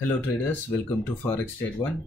Hello traders, welcome to Forex Trade One.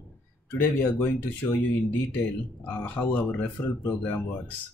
Today we are going to show you in detail uh, how our referral program works.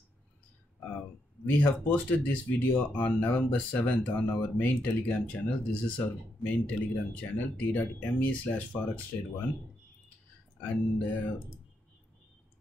Uh, we have posted this video on November 7th on our main telegram channel. This is our main telegram channel t.me slash forex trade one and uh,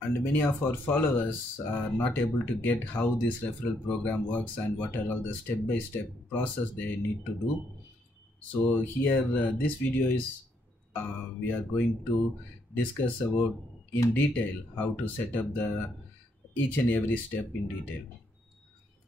and many of our followers are not able to get how this referral program works and what are all the step-by-step process they need to do so here uh, this video is uh, we are going to discuss about in detail how to set up the each and every step in detail.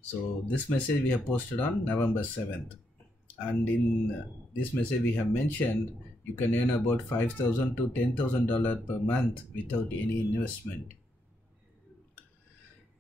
So this message we have posted on november 7th and in this message we have mentioned you can earn about 5000 to 10000 dollar per month without any investment.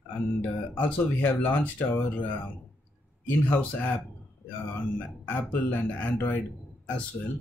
And uh, also we have launched our uh, in-house app on apple and android as well.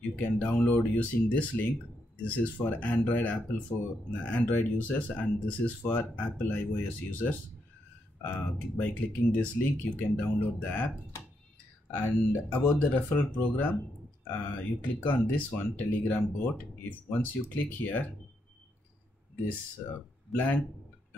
You can download using this link. This is for android apple for android users and this is for apple ios users. Uh, by clicking this link you can download the app. And about the referral program uh, you click on this one telegram bot. If once you click here this uh, blank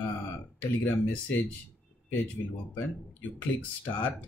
uh, telegram message page will open. You click start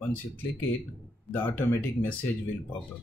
once you click it the automatic message will pop up.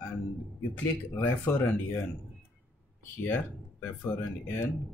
And you click refer and earn. Here refer and earn.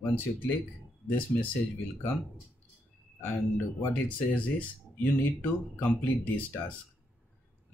Once you click this message will come. And what it says is you need to complete this task.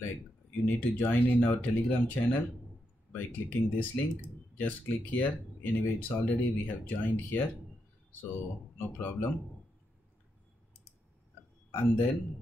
Like you need to join in our telegram channel by clicking this link. Just click here. Anyway it's already we have joined here so no problem. And then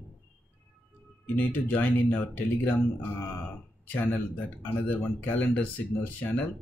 you need to join in our telegram uh, channel that another one calendar signals channel.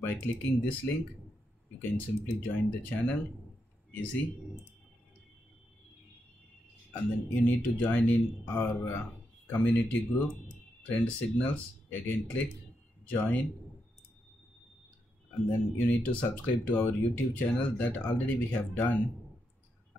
By clicking this link you can simply join the channel. Easy. And then you need to join in our uh, community group trend signals. Again click join and then you need to subscribe to our youtube channel. That already we have done.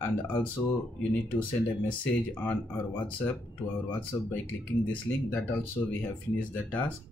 And also you need to send a message on our whatsapp to our whatsapp by clicking this link. That also we have finished the task.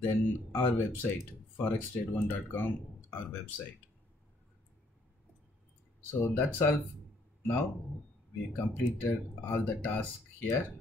Then our website forextrade1.com our website. So that's all now. We completed all the tasks here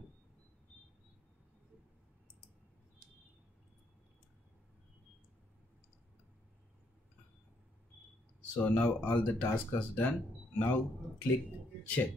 so now all the task is done. Now click check.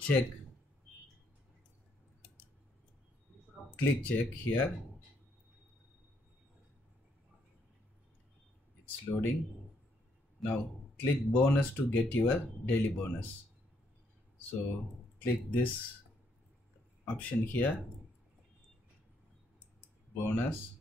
Check. Click check here. It's loading. Now click bonus to get your daily bonus. So click this option here. Bonus.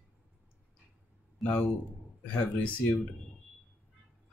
Now have received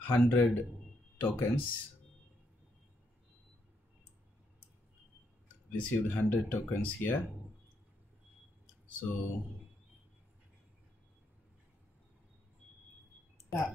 100 tokens. Received 100 tokens here. So Yeah.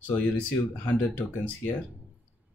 so you received 100 tokens here.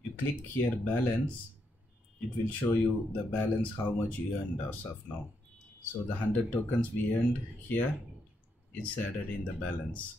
You click here balance. It will show you the balance how much you earned as of now. So the 100 tokens we earned here it's added in the balance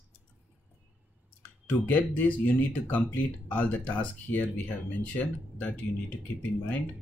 to get this you need to complete all the tasks here we have mentioned that you need to keep in mind.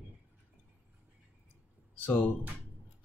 So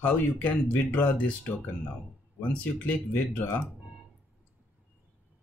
how you can withdraw this token now? Once you click withdraw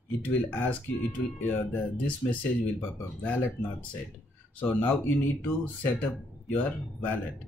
it will ask you it will uh, the this message will pop up wallet not set. So now you need to set up your wallet.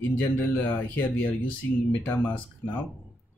In general uh, here we are using metamask now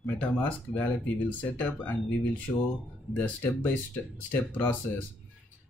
metamask wallet we will set up and we will show the step by step, process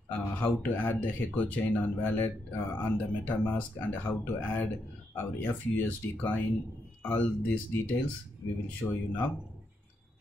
uh, how to add the Heco chain on wallet uh, on the metamask and how to add our fusd coin. All these details we will show you now.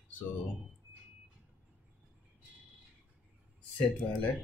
So set wallet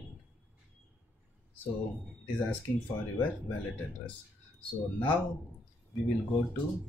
so it is asking for your wallet address. So now we will go to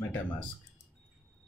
metamask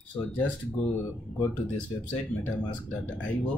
so just go go to this website metamask.io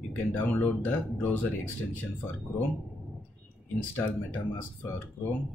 you can download the browser extension for chrome. Install metamask for chrome.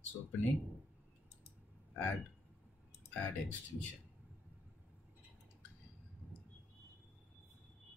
It's opening. Add add extension.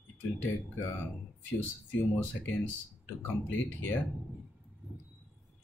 It will take uh, few few more seconds to complete here.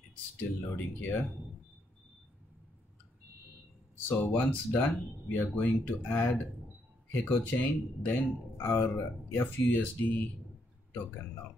It's still loading here so once done we are going to add Heco chain then our FUSD token now.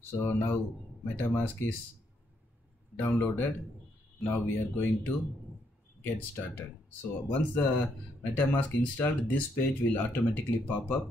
So now metamask is downloaded. Now we are going to get started. So once the metamask installed this page will automatically pop up.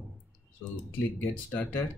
So click get started.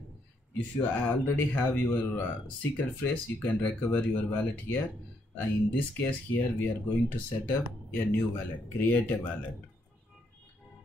If you already have your uh, secret phrase you can recover your wallet here Uh, in this case here we are going to set up a new wallet create a wallet.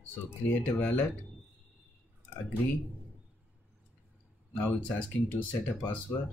So create a wallet agree. Now it's asking to set a password.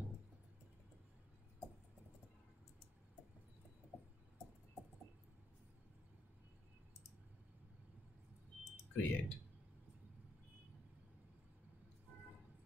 Create.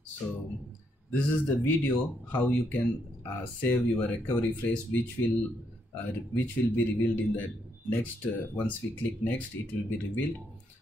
So this is the video how you can uh, save your recovery phrase which will uh, which will be revealed in the next uh, once we click next it will be revealed.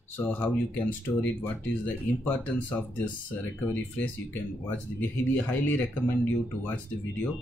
So how you can store it what is the importance of this uh, recovery phrase you can watch the we highly recommend you to watch the video.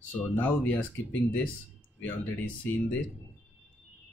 So now we are skipping this we already seen this.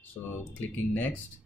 So clicking next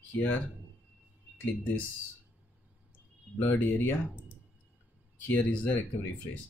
here click this blurred area here is the recovery phrase.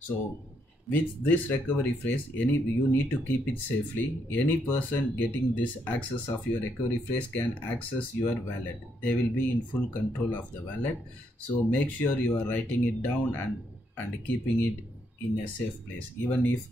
So with this recovery phrase any you need to keep it safely. Any person getting this access of your recovery phrase can access your wallet. They will be in full control of the wallet. So make sure you are writing it down and and keeping it in a safe place. Even if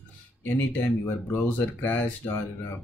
anytime your browser crashed or uh,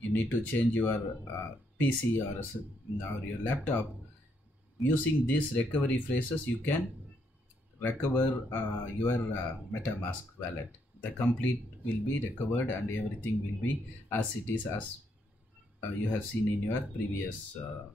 you need to change your uh, pc or, or your laptop using these recovery phrases you can recover uh, your uh, metamask wallet the complete will be recovered and everything will be as it is as uh, you have seen in your previous uh,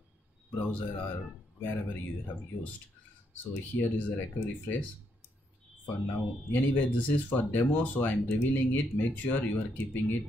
browser or wherever you have used. So here is the recovery phrase. For now anyway this is for demo so i'm revealing it. Make sure you are keeping it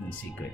in secret.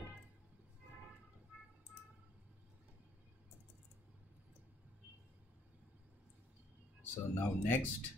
So now next.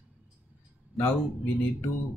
Now we need to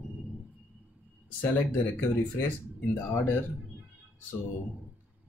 select the recovery phrase in the order. So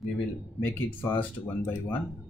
we will make it fast one by one.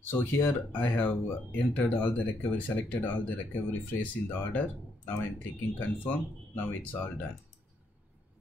So here I have entered all the recovery selected all the recovery phrase in the order. Now I'm clicking confirm. Now it's all done.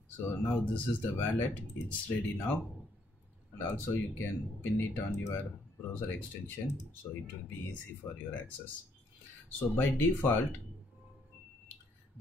So now this is the wallet. It's ready now. And also you can pin it on your browser extension. So it will be easy for your access. So by default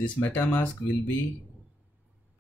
this metamask will be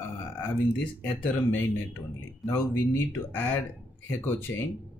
uh, having this ethereum mainnet only. Now we need to add heco chain.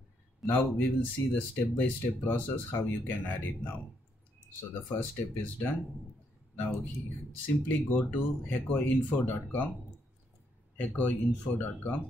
Now we will see the step-by-step -step process how you can add it now. So the first step is done. Now he, simply go to hecoinfo.com hecoinfo.com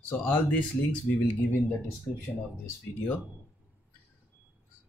so all these links we will give in the description of this video.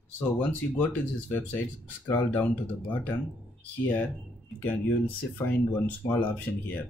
So once you go to this website scroll down to the bottom. Here you can you will see find one small option here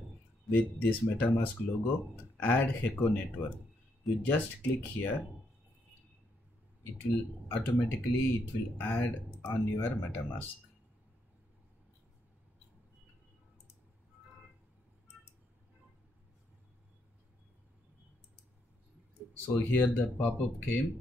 with this metamask logo add heco network. You just click here. It will automatically it will add on your metamask. So here the pop-up came.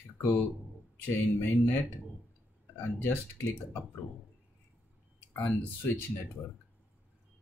Heco chain mainnet and just click approve and switch network.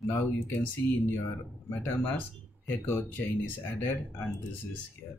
Now you can see in your metamask Heco chain is added and this is here.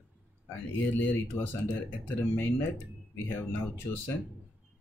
And earlier it was under ethereum mainnet. We have now chosen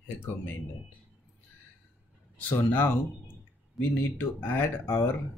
Heco mainnet. So now we need to add our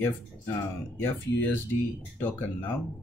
F, uh, FUSD token now.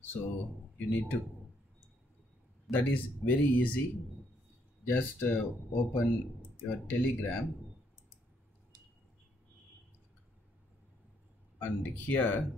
So you need to that is very easy just uh, open your telegram. And here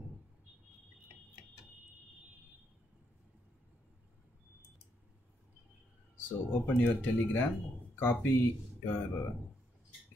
so open your telegram copy your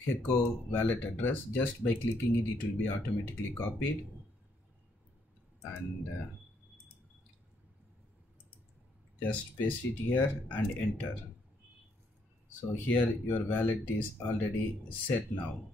Heco wallet address. Just by clicking it it will be automatically copied. And uh, just paste it here and enter so here your wallet is already set now.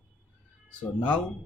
So now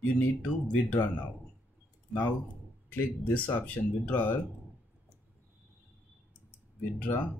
you need to withdraw now. Now click this option withdrawal withdraw.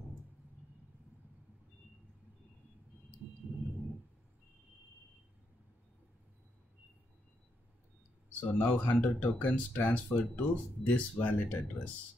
So now 100 tokens transferred to this wallet address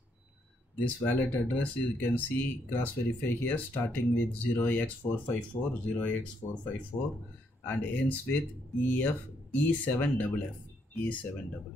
this wallet address you can see cross verify here starting with 0x454 0x454 and ends with ef e7ff e7ff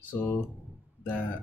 so the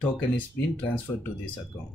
token is being transferred to this account.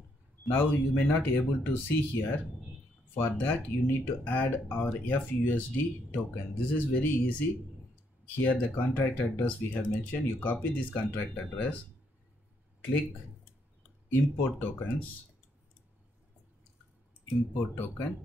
Now you may not able to see here. For that you need to add our fusd token. This is very easy. Here the contract address we have mentioned. You copy this contract address click import tokens. Import token.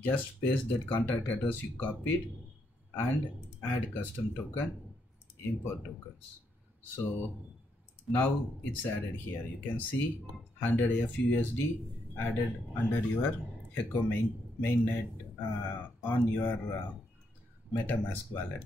Just paste that contract address you copied and add custom token import tokens. So now it's added here. You can see 100 FUSD added under your Heco main mainnet uh, on your uh, MetaMask wallet.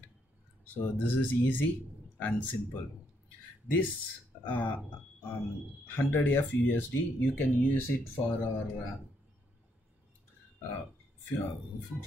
So this is easy and simple. This uh, um, 100 FUSD you can use it for our uh, uh,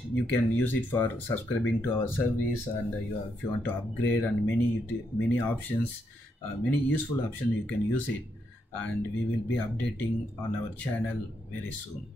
you can use it for subscribing to our service and you, if you want to upgrade and many many options uh, many useful options you can use it. And we will be updating on our channel very soon.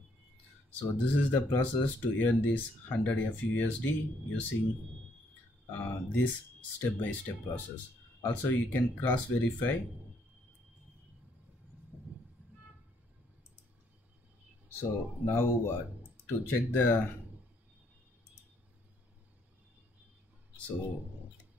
So this is the process to earn this 100 FUSD using uh, this step by step process. Also you can cross verify so now uh, to check the so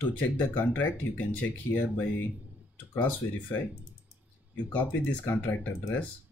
to check the contract you can check here by to cross verify. You copy this contract address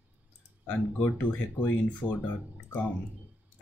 and go to hecoinfo.com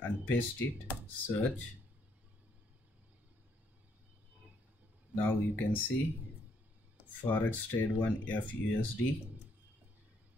and paste it search. Now you can see forex trade 1 FUSD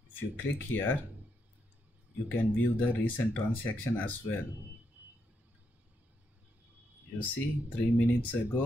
if you click here you can view the recent transaction as well. You see three minutes ago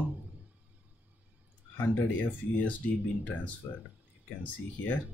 100 FUSD been transferred. You can see here.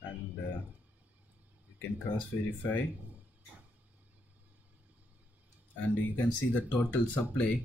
And uh, you can cross verify. And you can see the total supply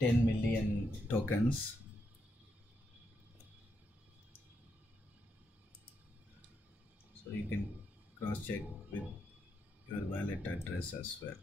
10 million tokens so you can cross check with your wallet address as well.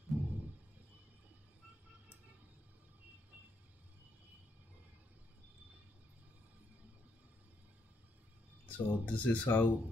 So this is how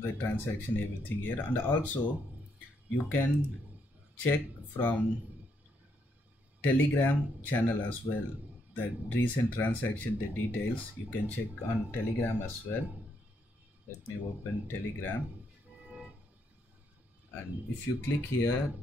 the transaction everything here. And also you can check from telegram channel as well the recent transaction the details. You can check on telegram as well let me open telegram. And if you click here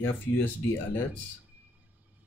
FUSD alerts.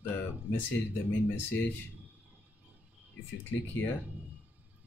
The message the main message. If you click here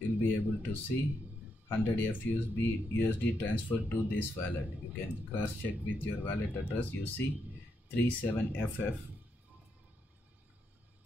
you'll be able to see 100 FUSD USD transferred to this wallet. You can cross check with your wallet address. You see 37FF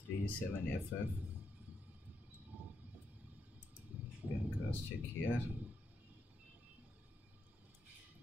37FF cross check here.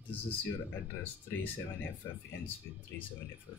This is your address 37FF ends with 37FF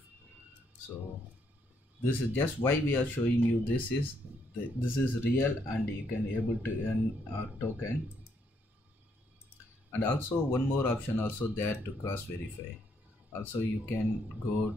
so this is just why we are showing you this is the, this is real and you can able to earn our token. And also one more option also there to cross verify. Also you can go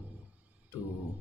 to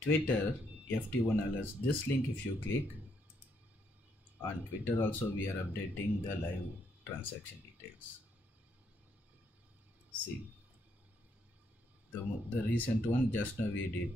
twitter ft1 alerts. This link if you click on twitter also we are updating the live transaction details. See the, the recent one just now we did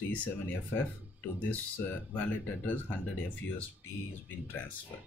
37ff to this uh, wallet address 100 FUSD is been transferred.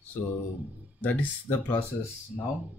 So that is the process now.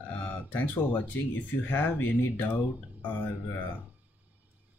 Uh, thanks for watching. If you have any doubt or uh,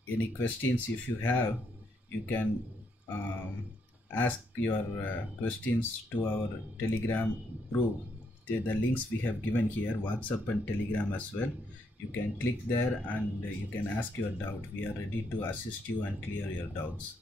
any questions if you have you can um, ask your uh, questions to our telegram group the, the links we have given here whatsapp and telegram as well. You can click there and you can ask your doubt. We are ready to assist you and clear your doubts.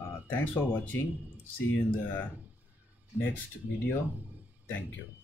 Uh, thanks for watching. See you in the next video. Thank you